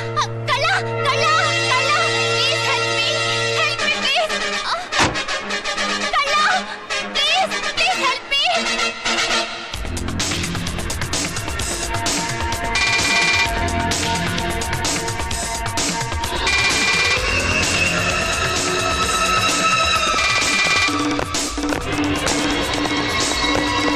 Carla! Carla!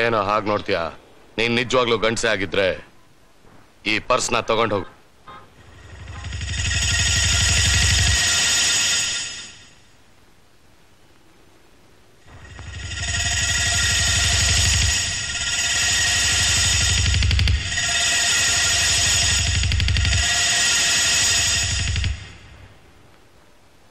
ಏನೋ ಹಾಗೆ ನೋಡ್ತೀಯ? ನೀನ್ ನಿಜವಾಗ್ಲೂ ಗಂಡಸೆ ಆಗಿದ್ರೆ ಈ ಪರ್ಸ್ನ ತಗೊಂಡು ಹೋಗು.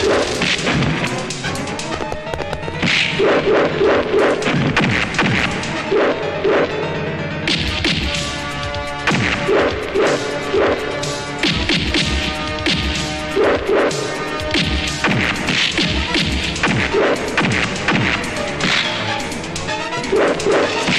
Let's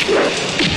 go.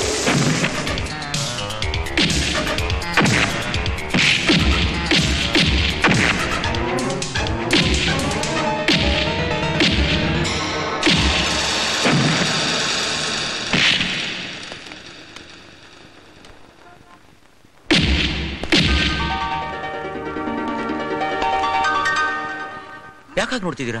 ಯಾಕಾಗಿ ನೋಡ್ತಿದ್ದೀರಾ?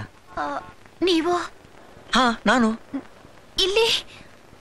ನೀವು? ಹಾ ನಾನು. ಇಲ್ಲಿ?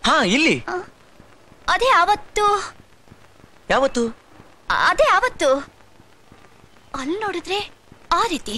ಹಾ ಇಲ್ಲಿ. ಅದೇ ಆವತ್ತು. ಯಾವತ್ತು? ಅದೇ ಆವತ್ತು. ಅಲ್ಲಿ ನೋಡಿದ್ರೆ ಆ ರೀತಿ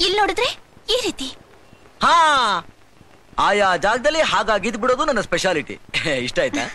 ಇಲ್ಲಿ ನೋಡಿದ್ರೆ ಈ ರೀತಿ. ಹಾ ಆಯಾ ಜಾಗದಲ್ಲಿ ಹಾಗಾಗಿದ್ ಬಿಡೋದು ನನ್ನ ಸ್ಪೆಷಾಲಿಟಿ ಇಷ್ಟ ಆಯ್ತಾ?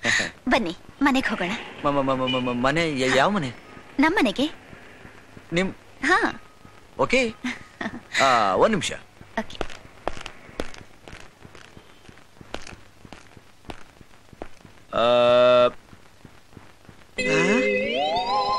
ಬನ್ನಿ ಮನೆಗೆ ಹೋಗೋಣ. ಮನೆ ಯಾವ ಮನೆ? ನಮ್ಮನೆಗೆ. ನಿಮ್ ಹಾ. ಓಕೆ. ಒಂದ್ ನಿಮಿಷ ಓಕೆ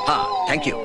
ಹಾ ಥ್ಯಾಂಕ್ ಯು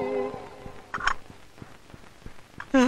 ಆ